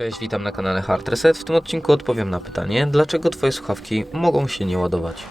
Cześć, witam na kanale Hard Reset. W tym odcinku odpowiem na pytanie, dlaczego Twoje słuchawki mogą się nie ładować.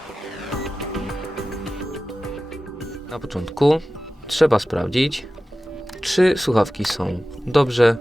Na początku trzeba sprawdzić, czy słuchawki są dobrze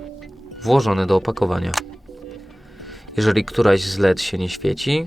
włożone do opakowania. Jeżeli któraś z LED się nie świeci,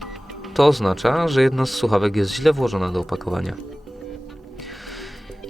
to oznacza, że jedna z słuchawek jest źle włożona do opakowania.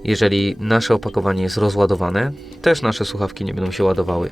Jeżeli nasze opakowanie jest rozładowane, też nasze słuchawki nie będą się ładowały.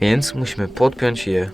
Więc musimy podpiąć je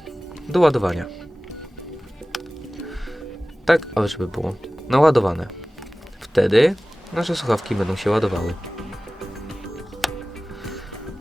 do ładowania. Tak, aby żeby było naładowane. Wtedy nasze słuchawki będą się ładowały.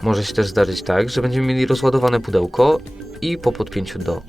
Może się też zdarzyć tak, że będziemy mieli rozładowane pudełko i po podpięciu do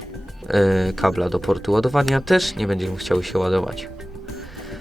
e, kabla do portu ładowania też nie będziemy chciały się ładować.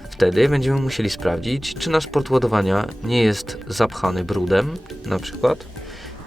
Wtedy będziemy musieli sprawdzić, czy nasz port ładowania nie jest zapchany brudem, na przykład,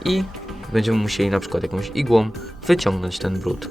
i będziemy musieli na przykład jakąś igłą wyciągnąć ten brud.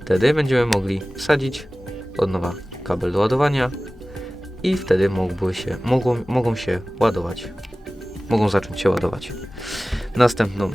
Wtedy będziemy mogli wsadzić od nowa kabel do ładowania i wtedy mogły się, mogą, mogą się ładować. Mogą zacząć się ładować. Następną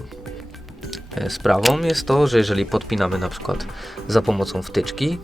e, sprawą jest to, że jeżeli podpinamy na przykład za pomocą wtyczki,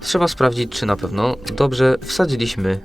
trzeba sprawdzić, czy na pewno dobrze wsadziliśmy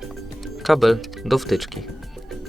kabel do wtyczki.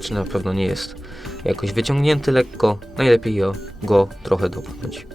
Czy na pewno nie jest jakoś wyciągnięty lekko, najlepiej go, trochę dopchnąć.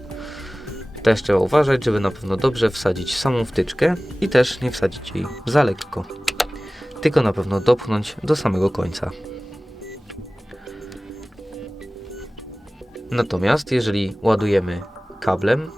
Też trzeba uważać, żeby na pewno dobrze wsadzić samą wtyczkę i też nie wsadzić jej za lekko. Tylko na pewno dopchnąć do samego końca. Natomiast jeżeli ładujemy kablem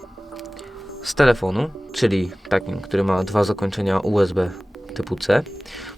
z telefonu, czyli takim, który ma dwa zakończenia USB typu C,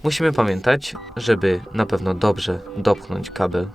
musimy pamiętać, żeby na pewno dobrze dopchnąć kabel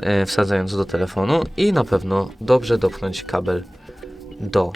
e, wsadzając do telefonu i na pewno dobrze dopchnąć kabel do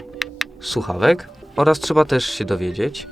słuchawek oraz trzeba też się dowiedzieć,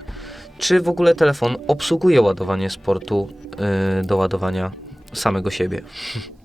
czy w ogóle telefon obsługuje ładowanie z portu e, do ładowania samego siebie.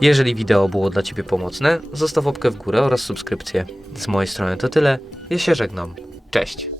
Jeżeli wideo było dla Ciebie pomocne, zostaw łapkę w górę oraz subskrypcję. Z mojej strony to tyle. Ja się żegnam. Cześć!